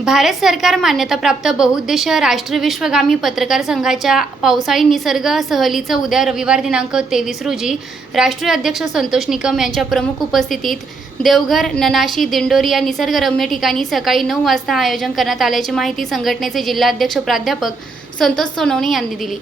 भारत सरकार मान्यताप्राप्त बहुउद्देशीय राष्ट्रविश्वगामी पत्रकार संघाच्या पावसाळी निसर्ग सहलीचं उद्या रविवार दिनांक तेवीस रोजी राष्ट्रीय अध्यक्ष संतोष निकम यांच्या प्रमुख उपस्थितीत देवघर ननाशी दिंडोरी या निसर्गरम्य ठिकाणी सकाळी नऊ वाजता आयोजन करण्यात आल्याची माहिती संघटनेचे जिल्हाध्यक्ष प्राध्यापक संतोष सोनवणे यांनी दिली.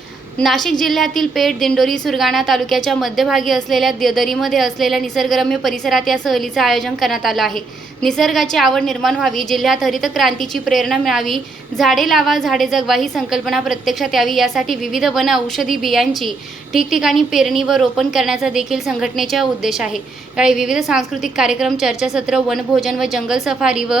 नाशिक जिल्ह्यातील पेठ दिंडोरी सुरगाणा तालुक्याच्या मध्यभागी असलेल्या दरीमध्ये असलेल्या निसर्गरम्य परिसरात या सहलीचं आयोजन करण्यात आलं आहे. निसर्गाची आवड निर्माण व्हावी जिल्ह्यात हरित क्रांतीची प्रेरणा मिळावी झाडे लावा झाडे जगवा ही संकल्पना प्रत्यक्षात यावी यासाठी विविध वन औषधी बियांची ठिकठिकाणी पेरणी व रोपण करण्याचा देखील संघटनेचा उद्देश आहे. यावेळी विविध सांस्कृतिक कार्यक्रम चर्चासत्र वनभोजन व जंगल सफारी व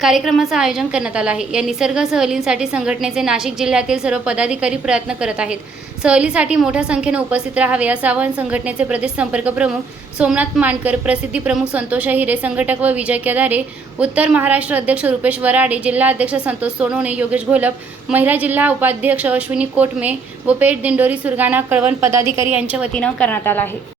कार्यक्रमाचं आयोजन करण्यात आलं आहे. या निसर्ग सहलींसाठी संघटनेचे नाशिक जिल्ह्यातील सर्व पदाधिकारी प्रयत्न करत आहेत. सहलीसाठी मोठ्या संख्येनं उपस्थित राहावे असं आवाहन संघटनेचे प्रदेश संपर्क प्रमुख सोमनाथ मानकर प्रसिद्धी प्रमुख संतोष हिरे संघटक व विजय केदारे उत्तर महाराष्ट्र अध्यक्ष रुपेश वराडे जिल्हा अध्यक्ष संतोष सोनवणे योगेश घोलप महिला जिल्हा उपाध्यक्ष अश्विनी कोटमे व पेठ दिंडोरी सुरगाणा कळवण पदाधिकारी यांच्या वतीनं करण्यात आला आहे.